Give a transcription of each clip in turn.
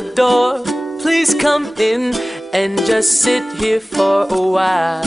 door. Please come in and just sit here for a while.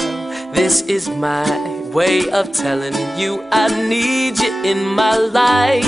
This is my way of telling you I need you in my life.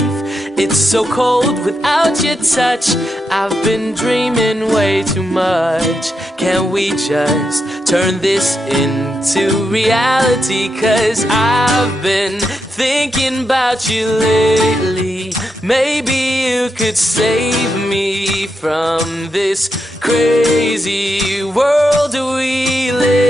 It's so cold without your touch. I've been dreaming way too much. Can we just turn this into reality? Cause I've been thinking about you lately. Maybe you could save me from this crazy world we live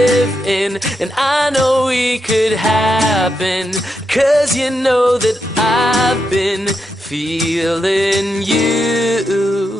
And I know we could happen. Cause you know that I've been feeling you.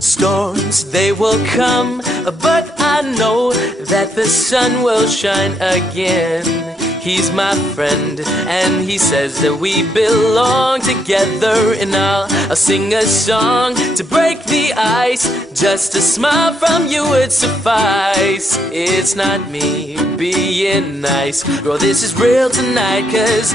Storms, they will come, but I know that the sun will shine again. He's my friend, and he says that we belong together. And I'll, I'll sing a song to break the ice. Just a smile from you would suffice. It's not me being nice. Girl, this is real tonight, cause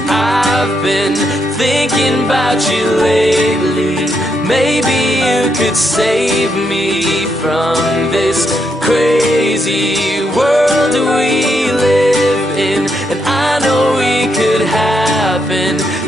I've been thinking about you lately. Maybe you could save me from this crazy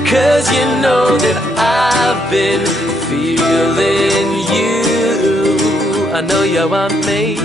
cause you know that I've been feeling you. I know you want me.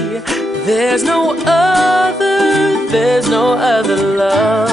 There's no other, there's no other love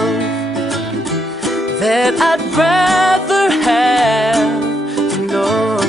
that I'd rather have. No,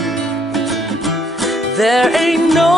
there ain't no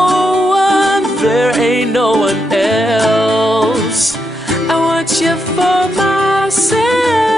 one, there ain't no one else. I want you for myself.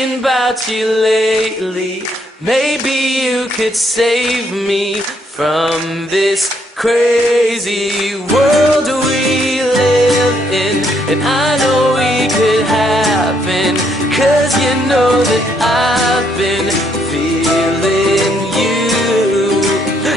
Thinking about you lately. Maybe you could save me from this crazy world we live in. And I know we could happen. Cause you know that I've been feeling you.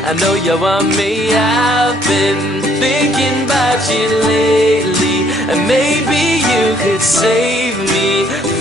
I know you want me. I've been thinking about you lately. And maybe you could save me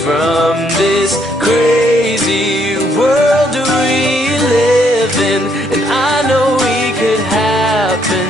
from live in. And I know we could happen.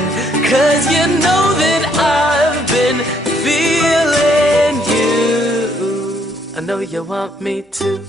Cause you know that I've been feeling you. I know you want me to.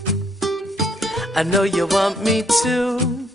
I know you want me to.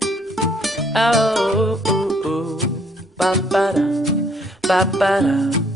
Oh, ooh, ooh, ba ba da, ba ba da.